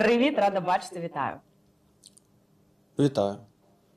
Привіт, рада бачити. Вітаю. Вітаю.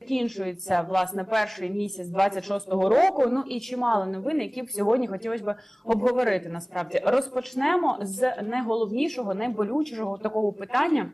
Закінчується власне перший місяць 26-го року. Ну і чимало новин, які б сьогодні хотілося б обговорити. Насправді розпочнемо з найголовнішого, найболючішого такого питання.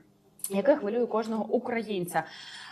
Яке хвилює кожного українця,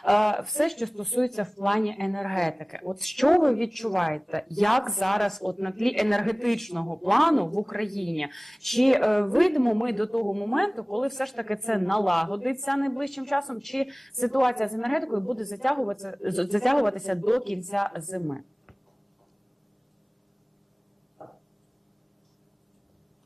Е, все, що стосується в плані енергетики, от що ви відчуваєте, як зараз, от на тлі енергетичного плану в Україні, чи е, вийдемо ми до того моменту, коли все ж таки це налагодиться найближчим часом, чи ситуація з енергетикою буде затягуватися затягуватися до кінця зими?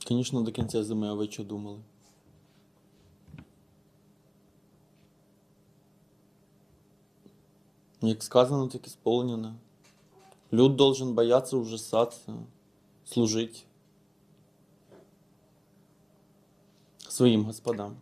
Звісно, до кінця зими, а ви що думали? Як сказано, так і сповнено. Люд должен бояться, ужасаться, служить своїм господам.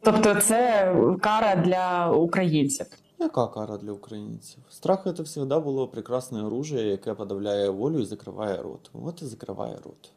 Тобто, це кара для українців. Яка кара для українців? Страх це завжди було прекрасне оружие, яке подавляє волю і закриває рот. От і закриває рот.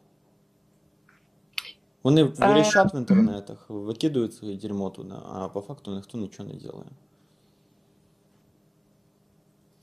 Вони вирішать в інтернетах, викидують своє дерьмо туди, а по факту ніхто нічого не робить.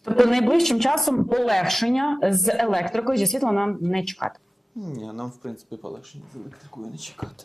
Тобто, найближчим часом полегшення з електрикою зі світла нам не чекати. Ні, нам, в принципі, полегшення з електрикою не чекати.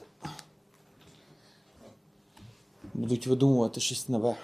Будуть видумувати щось нове.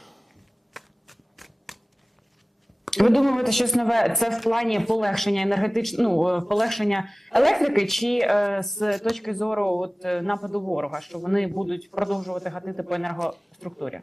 Ви думаєте, щось нове це в плані полегшення енергетич... ну, е, полегшення електрики, чи е, з точки зору от, е, нападу ворога, що вони будуть продовжувати гатити по енергоструктурі?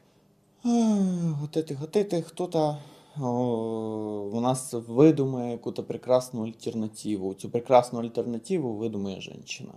Ах, Готити, готити, хто-то у нас видумає якусь прекрасну альтернативу. Цю прекрасну альтернативу видумає жінка.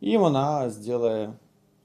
І вона зробить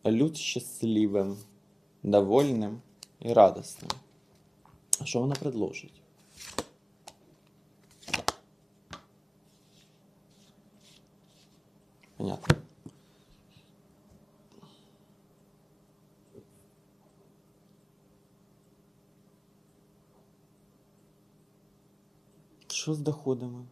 люд щасливим, довольним і радісним. Що вона предложить? Понятно. Що з доходами?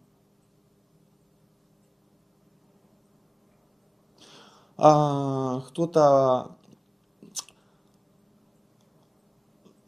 А, кто-то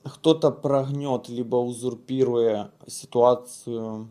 кто-то прогнет, либо узурпируя ситуацію.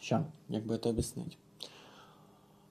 Ща, як би це об'яснити?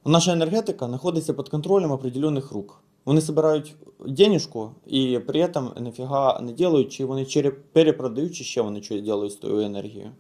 Наша енергетика знаходиться під контролем определених рук. Вони збирають денежку і при этом нафіга не делають, чи вони перепродають, чи ще вони щось роблять з тою енергією.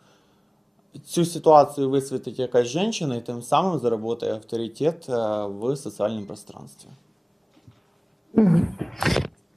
Цю ситуацію висвітить якась жінка і тим самим заработає авторитет е, в соціальному пространстві.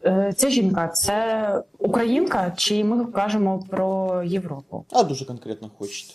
Е, Ця жінка це українка, чи ми кажемо про Європу? А дуже конкретно хочете.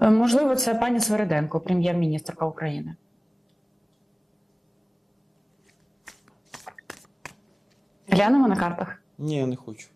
Е, Можливо, це пані Свериденко, прем'єр-міністрка України. Глянемо на картах. Ні, я не хочу.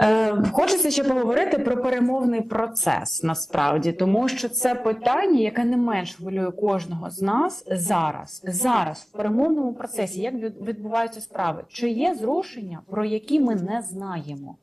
Е, Хочеться ще поговорити про перемовний процес насправді, тому що це питання, яке не менш хвилює кожного з нас зараз. Зараз в перемовному процесі як відбуваються справи? Чи є зрушення, про які ми не знаємо?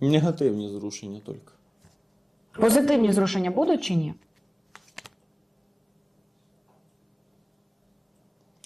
Негативні зрушення тільки. Позитивні зрушення будуть чи ні?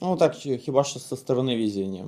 Ну так, хіба що зі сторони везіння.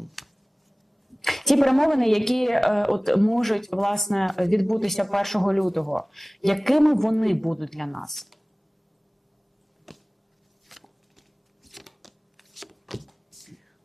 Ті перемовини, які е, от можуть власне відбутися 1 лютого, якими вони будуть для нас?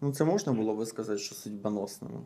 Ну це можна було би сказати, що судьбоносними.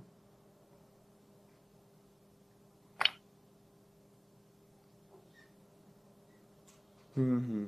Угу.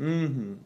Угу.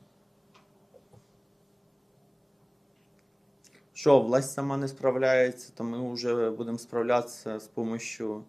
Що, власть сама не справляється, то ми вже будемо справлятися з допомогою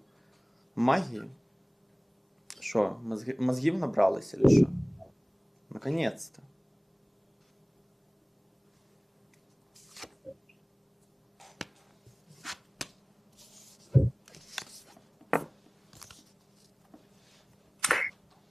магії? Що, мозгів набралися, чи що? Наконец-то.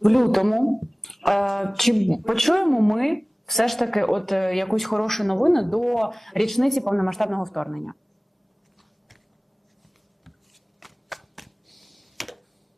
В лютому е, чи почуємо ми все ж таки от е, якусь хорошу новину до річниці повномасштабного вторгнення?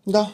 Да.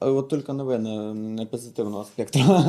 От тільки новини не позитивного спектру.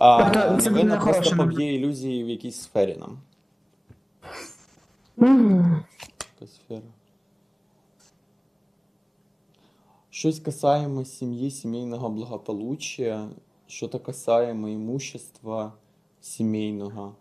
А Тобто новина хороша просто новина. поб'є ілюзії в якійсь сфері нам. Яка сфера? Щось касаємо сім'ї, сімейного благополуччя, що-то касаємо імущества сімейного,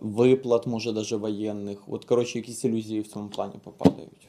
виплат, може, даже воєнних. От, коротше, якісь ілюзії в цьому плані попадають.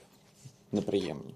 Неприємні.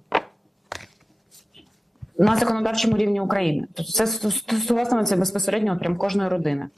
На законодавчому рівні України. Тобто це стосуватиметься безпосередньо от прям кожної родини.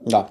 Да.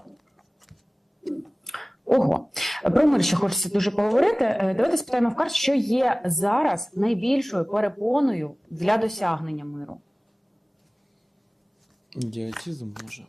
Ого, про мир ще хочеться дуже поговорити. Е, Давайте спитаємо в карт, що є зараз найбільшою перепоною для досягнення миру. Ідіотизм може.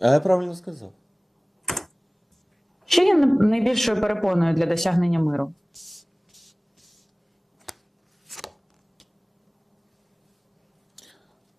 А я правильно сказав. Що є найбільшою перепоною для досягнення миру?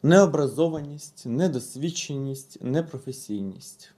Необразованість, недосвідченість, непрофесійність.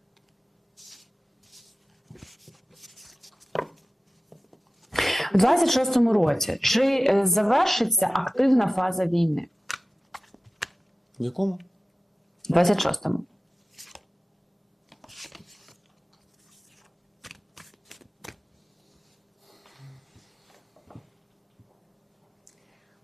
У 26-му році чи е, завершиться активна фаза війни? В якому? У 26-му.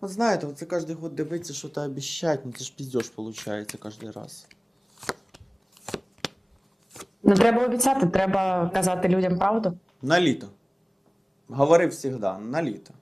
От знаєте, це кожен год дивиться, що то обіщать, ну це ж піздеж виходить кожен раз. Не треба обіцяти, треба казати людям правду. На літо. Говорив завжди, на літо.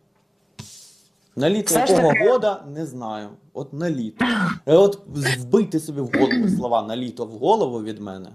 На літо Все ж якого таки- года, не знаю. От на літо. Е, От вбийте собі в голову слова на літо в голову від мене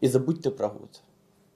і забудьте про год.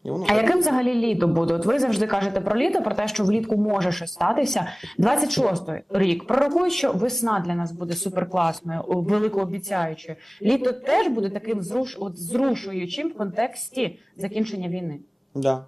І воно А так. яким взагалі літо буде? От ви завжди кажете про літо, про те, що влітку може щось статися. 26-й рік пророкує, що весна для нас буде суперкласною, великообіцяючою. Літо теж буде таким зруш... от зрушуючим в контексті закінчення війни. Да.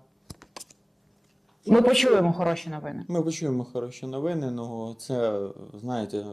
Ми почуємо хороші новини. Ми почуємо хороші новини, але це, знаєте,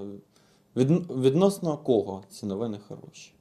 від... відносно кого ці новини хороші?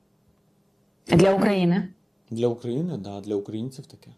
Для України. Для України, так, да, для українців таке.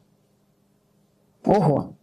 Ого.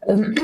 Ем,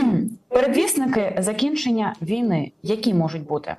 Передвісники закінчення війни, які можуть бути?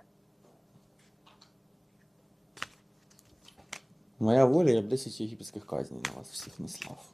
Моя воля, я б 10 єгипетських казней на вас всіх наслав.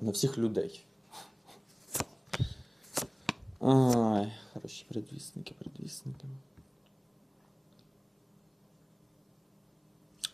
На всіх людей. Ай, хороші предвісники, предвісники.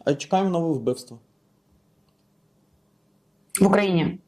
А чекаємо нове вбивство. В Україні.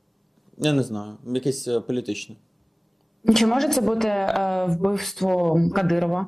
Я не знаю, якесь е, політичне. Чи може це бути е, вбивство Кадирова?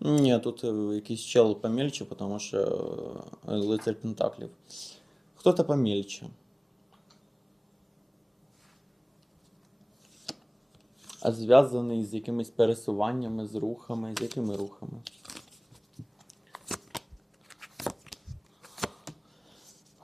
Ні, тут е, якийсь чел помельче, тому що е, лицар Пентаклів. Хто-то помельче. А зв'язаний з якимись пересуваннями, з рухами, з якими рухами?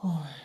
Ой.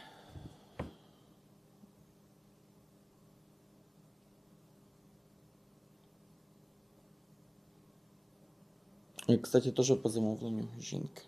І, кстати, теж по замовленню жінки.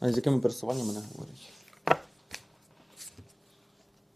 А з якими пересуваннями не говорять?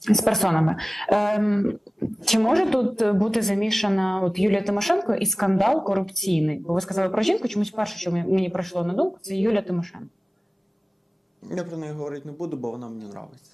З персонами. Ем, чи може тут бути замішана от Юлія Тимошенко і скандал корупційний? Бо ви сказали про жінку, чомусь перше, що мені- прийшло на думку, це Юлія Тимошенко. Я про неї говорити не буду, бо вона мені нравиться.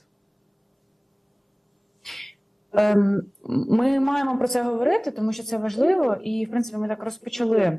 Ем, ми маємо про це говорити, тому що це важливо, і в принципі ми так розпочали.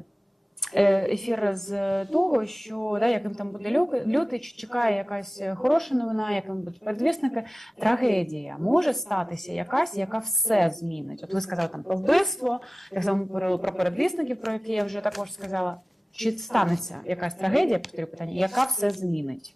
е, Ефір з того, що да, яким там буде лютий, чи чекає якась хороша новина, яким будуть передвісники. Трагедія може статися якась, яка все змінить. От ви сказали там про вбивство, так само про передвісників, про які я вже також сказала. Чи станеться якась трагедія, повторю питання, яка все змінить?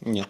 Ні.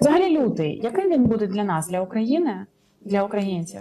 Взагалі, лютий, яким він буде для нас, для України, для українців?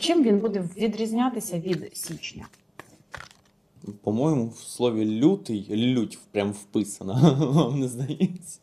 Чим він буде відрізнятися від січня? По-моєму, в слові лютий лють прям вписано. Вам не здається?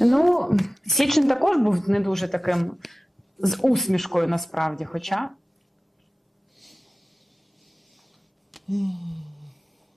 Ну, січень також був не дуже таким з усмішкою, насправді, хоча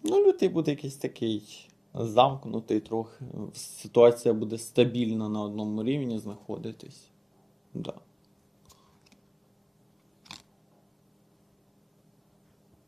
Ну, лютий буде якийсь такий замкнутий трохи. Ситуація буде стабільно на одному рівні знаходитись. Да.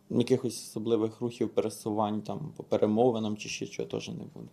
Якихось особливих рухів, пересувань там по перемовинам чи ще чого теж не буде.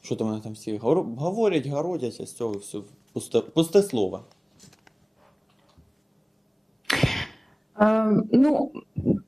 Що там вони там всі говорять, городять, а з цього все пусте, пусте слово. Е, ну,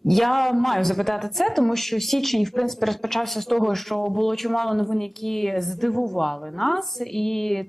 я маю запитати це, тому що січень, в принципі, розпочався з того, що було чимало новин, які здивували нас, і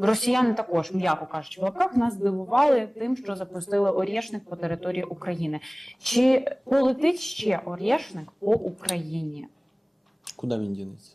росіяни також, м'яко кажучи, в лапках нас здивували тим, що запустили Орєшник по території України. Чи полетить ще Орєшник по Україні? Куди він дінеться?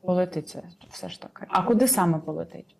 Полетить це все ж таки. А куди саме полетить?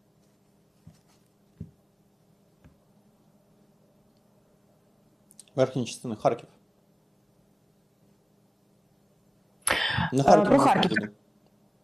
Верхня частина Харків. На Е, Харків. про Харків.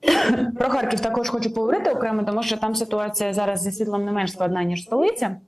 Про Харків також хочу поговорити окремо, тому що там ситуація зараз зі світлом не менш складна, ніж столиця.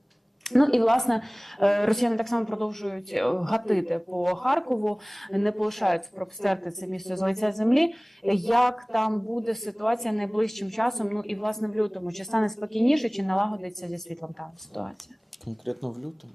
Ну і власне е, росіяни так само продовжують е, гатити по Харкову, не полишають спроб стерти це місто з лиця землі. Як там буде ситуація найближчим часом? Ну і власне в лютому чи стане спокійніше, чи налагодиться зі світлом там ситуація? Конкретно в лютому.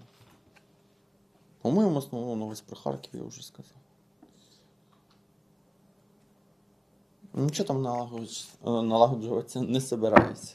По-моєму, основну новость про Харків я вже сказав. Нічого там е, налагоджуватися не собирається.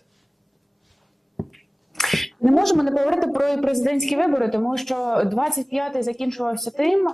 Не можемо не говорити про президентські вибори, тому що 25-й закінчувався тим, е,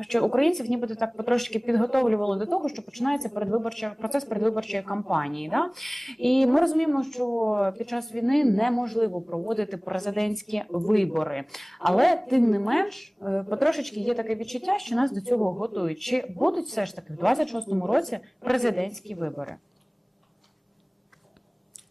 що українців нібито так потрошки підготовлювали до того, що починається передвиборча процес передвиборчої кампанії. Да? І ми розуміємо, що під час війни неможливо проводити президентські вибори, але тим не менш, е, потрошечки є таке відчуття, що нас до цього готують. Чи будуть все ж таки в 26-му році президентські вибори?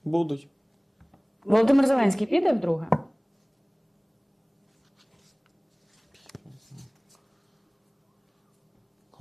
Будуть. Володимир Зеленський піде вдруге?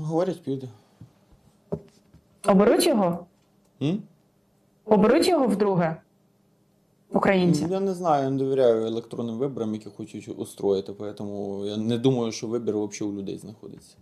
Говорять, піде. Оберуть його? М? Оберуть його вдруге? Українці. Я не знаю, я не довіряю електронним виборам, які хочуть устроїти, тому я не думаю, що вибір взагалі у людей знаходиться.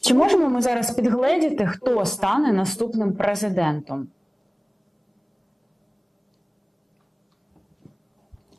Чи можемо ми зараз підгледіти, хто стане наступним президентом?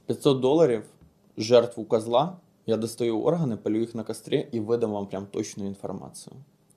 500 доларів жертву козла, я достаю органи, палю їх на кострі і видам вам прям точну інформацію.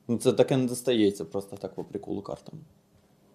Ну, це таке не достається просто так по приколу картам.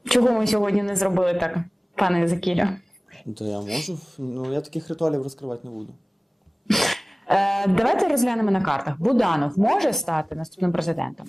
Чого ми сьогодні не зробили так, пане Закіля? То я можу, ну я таких ритуалів розкривати не буду. Е, давайте розглянемо на картах. Буданов може стати наступним президентом.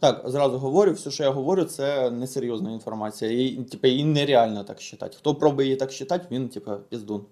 Так, зразу говорю, все, що я говорю, це несерйозна інформація. Її, типу, її нереально так вважати. Хто пробує її так вважати, він, типу, піздун.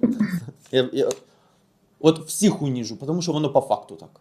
Я, я, от всіх уніжу, тому що воно по факту так.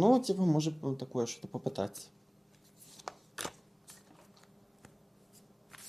Ну, типу, може таке щось попитатися.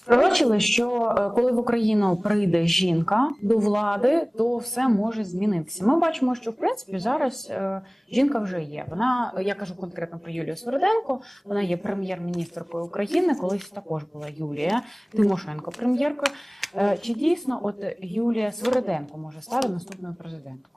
Пророчили, що е, коли в Україну прийде жінка до влади, то все може змінитися. Ми бачимо, що в принципі зараз е, жінка вже є. Вона я кажу конкретно про Юлію Сверденко. Вона є прем'єр-міністркою України. Колись також була Юлія Тимошенко прем'єркою. Е, Чи дійсно от Юлія Сверденко може стати наступною президенткою?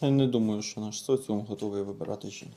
Я не думаю, що наш соціум готовий вибирати жінку.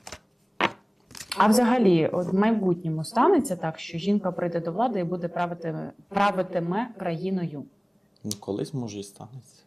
А взагалі, от в майбутньому станеться так, що жінка прийде до влади і буде правити, правитиме країною Ну, колись може і станеться.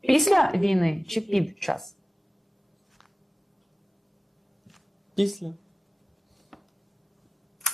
після війни чи під час? Після.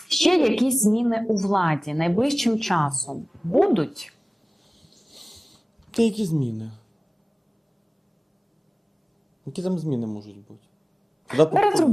Ще якісь зміни у владі найближчим часом будуть? Та які зміни? Які там зміни можуть бути? Туди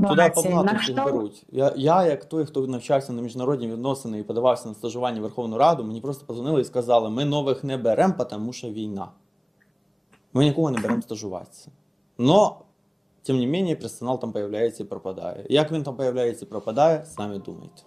туди всіх беруть. Я, я, як той, хто навчався на міжнародні відносини і подавався на стажування в Верховну Раду, мені просто позвонили і сказали, ми нових не беремо, тому що війна. Ми нікого не беремо стажуватися. Но, тим не менее, персонал там появляється і пропадає. Як він там появляється і пропадає, самі думайте.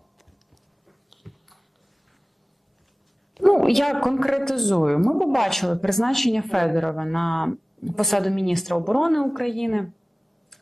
Ну я конкретизую. Ми побачили призначення Федорова на посаду міністра оборони України,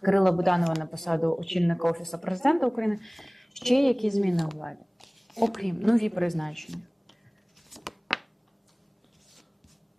Кирила Буданова на посаду очільника офісу президента України. Ще які зміни у владі, окрім нові призначення.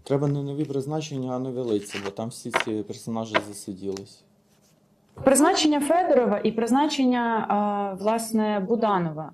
Треба не нові призначення, а нові лиця, бо там всі ці персонажі засиділись. Призначення Федорова і призначення власне Буданова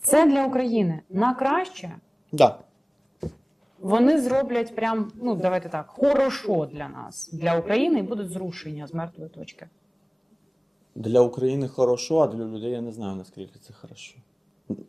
це для України на краще. Да. Вони зроблять прям, ну давайте так, хорошо для нас, для України, і будуть зрушення з мертвої точки. Для України хорошо, а для людей я не знаю, наскільки це хорошо.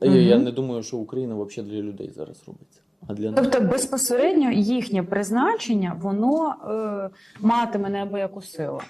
Я, я не думаю, що Україна взагалі для людей зараз робиться. А для нас. Тобто безпосередньо їхнє призначення воно е, матиме неабияку силу.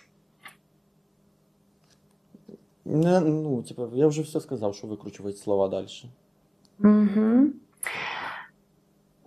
Не, ну, типа, я вже все сказав, що викручувати слова далі. Угу.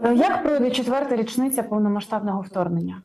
Як пройде четверта річниця повномасштабного вторгнення?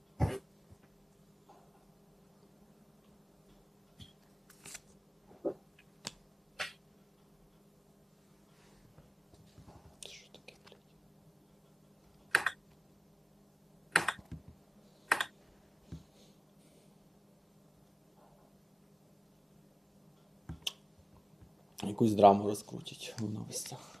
Якусь драму розкрутять в новостях.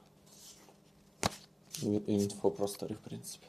І в інфопросторі, в принципі.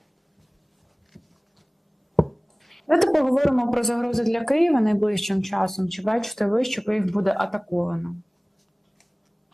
Давайте поговоримо про загрози для Києва найближчим часом. Чи бачите ви, що Київ буде атаковано?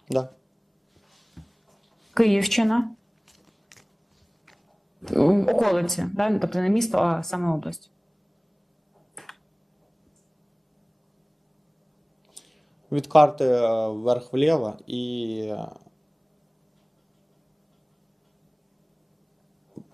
Да. Київщина. Околиці, да? тобто не місто, а саме область. Від карти е, вверх вліво і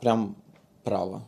прям право.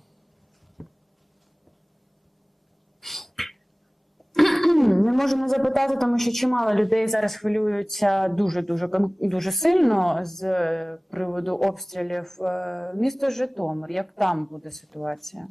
Не можу не запитати, тому що чимало людей зараз хвилюються дуже дуже дуже сильно з е, приводу обстрілів. Е, Місто Житомир. Як там буде ситуація?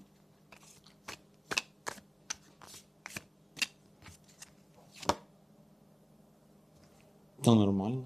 Та нормально.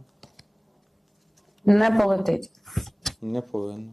Не полетить. Не повинно.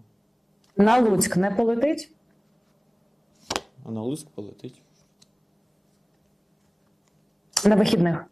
На Луцьк не полетить. А на Луцьк полетить. На вихідних.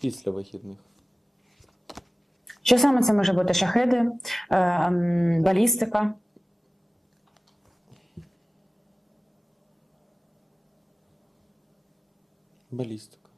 Після вихідних. Що саме це може бути? Шахеди, е, м, балістика. Балістика.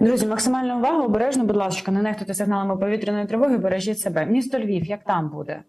Друзі, максимальна увага, обережно, будь ласка, не нехтуйте сигналами повітряної тривоги, бережіть себе. Місто Львів, як там буде?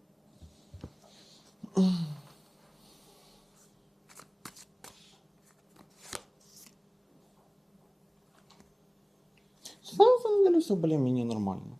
Взагалі все більш-менш нормально.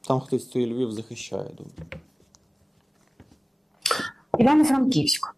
Там хтось той Львів захищає, думаю. Івано-Франківськ.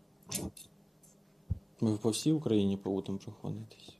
Ви по всій Україні будемо проходитись.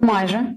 Майже.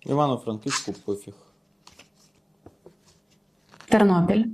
Івано-Франківську пофіг. Тернопіль.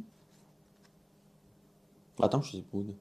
А там щось буде.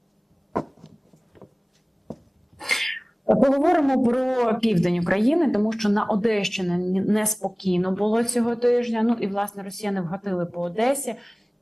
Поговоримо про південь України, тому що на Одещині неспокійно було цього тижня. Ну і власне росіяни вгатили по Одесі.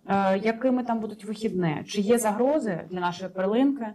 Е, якими там будуть вихідне? Чи є загрози для нашої перлинки?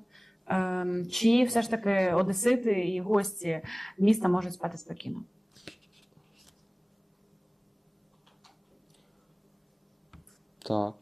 Е, чи все ж таки одесити і гості міста можуть спати спокійно? Так.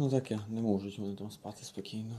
Ну таке, не можуть вони там спати спокійно.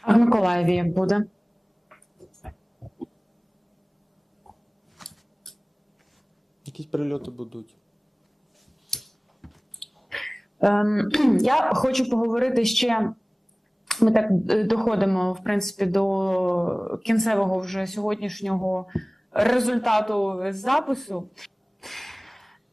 А в Миколаєві як буде? Якісь прильоти будуть. Ем, Я хочу поговорити ще. Ми так е, доходимо, в принципі, до кінцевого вже сьогоднішнього результату запису.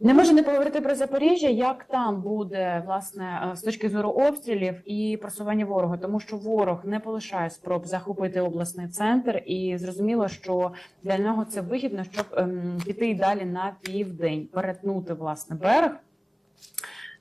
Не можу не поговорити про Запоріжжя, як там буде власне е, з точки зору обстрілів і просування ворога, тому що ворог не полишає спроб захопити обласний центр, і зрозуміло, що для нього це вигідно, щоб ем, піти далі на південь, перетнути власне берег.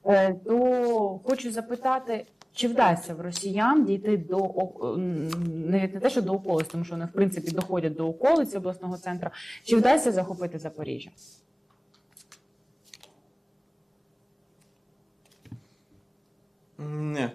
Е, то хочу запитати, чи вдасться в росіян дійти до навіть не те, що до околиць, тому що вони в принципі доходять до околиць обласного центру, чи вдасться захопити Запоріжжя? Не.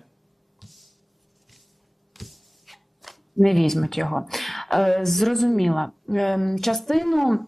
Не візьмуть його. Е, Зрозуміла. Ем, Частину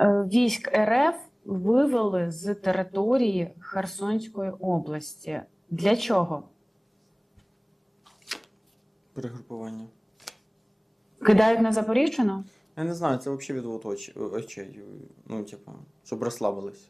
е, військ РФ вивели з території Херсонської області. Для чого? Перегрупування. Кидають на Запоріжчину? Я не знаю, це взагалі відвод очей. Ну, типу, щоб розслабились.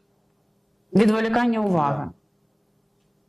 Відволікання уваги.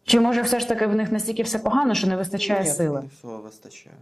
Чи може все ж таки в них настільки все погано, що не вистачає Ні, сили? всього вистачає.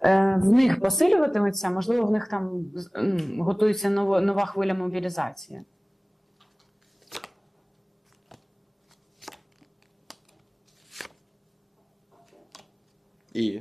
Е, В них посилюватиметься, можливо, в них там готується нова, нова хвиля мобілізації. І.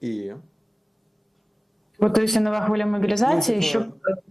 І. Готується нова хвиля мобілізації, Ну, щоб,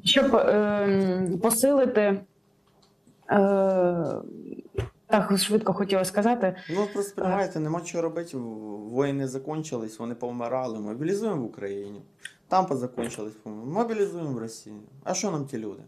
щоб е, посилити. Е, так швидко хотіла сказати. Ну, просто розумієте, нема чого робити. Воїни закончились, вони повмирали. Мобілізуємо в Україні. Там позакончились. Мобілізуємо в Росії. А що нам ті люди?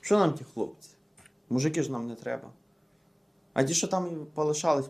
Що нам ті хлопці? Мужики ж нам не треба. А ті, що там і полишались,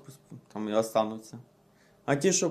там і остануться. А ті, що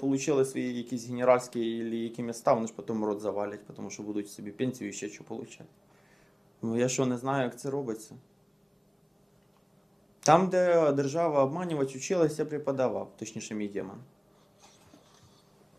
получили свої якісь генеральські і які міста, вони ж потім рот завалять, тому що будуть собі пенсію і ще що получати. Ну я що не знаю, як це робиться. Там, де держава обманювати училась, я преподавав, точніше, мій демон.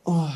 Ой.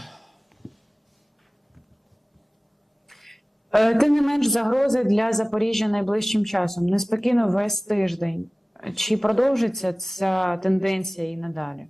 Е, Тим не менш, загрози для Запоріжжя найближчим часом. Неспокійно весь тиждень. Чи продовжиться ця тенденція і надалі?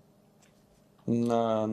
На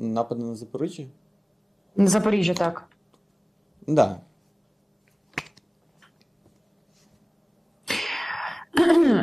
напади на Запоріжжя? На Запоріжжя так. Да.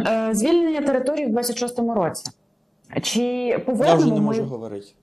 Е, Звільнення території в 26-му році. Чи Я вже повернемо не ми можу говорити.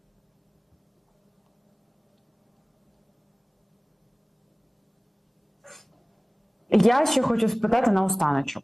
Я ще хочу спитати на останочок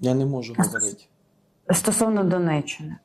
Я не можу говорити. стосовно Донеччини.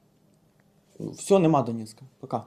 Все, нема Донецька. Пока.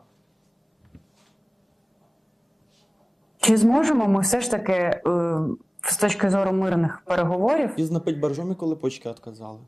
Чи зможемо ми все ж таки е, з точки зору мирних переговорів Пізно пить боржомі, коли почки відказали.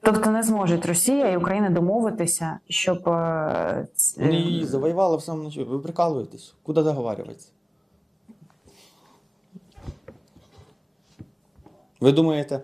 Тобто не зможуть Росія і Україна домовитися, щоб е, Вони її завоювали в самому началі. Ви прикалуєтесь? Куди договарюватися? Ви думаєте, е,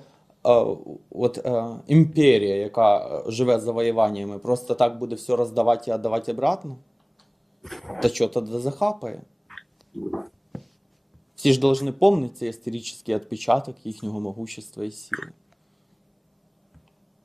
от е, імперія, яка е, живе завоюваннями, просто так буде все роздавати і віддавати обратно? Та що тоді захапає? Всі ж повинні пам'ятати цей історичний відпечаток їхнього могущества і сили.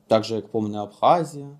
Так же, як помне Абхазія,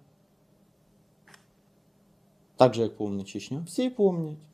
так же, як помне Чечня. Всі пам'ятають.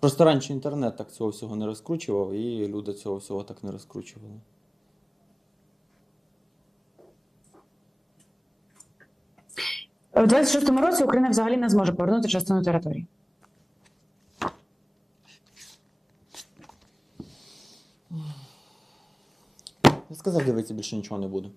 Просто раніше інтернет так цього всього не розкручував, і люди цього всього так не розкручували. в 26-му році Україна взагалі не зможе повернути частину території. Я сказав, дивитися більше нічого не буду.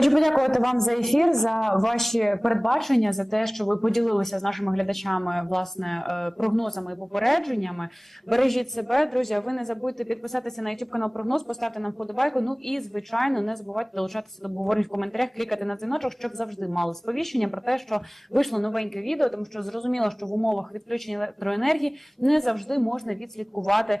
Хочу подякувати вам за ефір, за ваші передбачення, за те, що ви поділилися з нашими глядачами власне е, прогнозами і попередженнями. Бережіть себе, друзі. Ви не забудьте підписатися на YouTube канал Прогноз, поставити нам вподобайку. Ну і звичайно, не забувайте долучатися до обговорень в коментарях, клікати на дзвіночок, щоб завжди мали сповіщення про те, що вийшло новеньке відео, тому що зрозуміло, що в умовах відключення електроенергії не завжди можна відслідкувати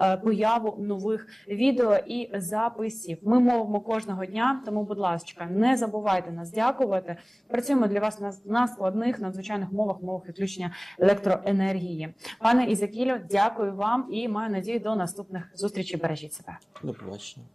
е, появу нових відео і записів. Ми мовимо кожного дня, тому, будь ласка, Не забувайте нас дякувати. Працюємо для вас на, на складних надзвичайних мовах, мовах відключення електроенергії. Пане Ізакілю, дякую вам і маю надію до наступних зустрічей. Бережіть себе. До побачення.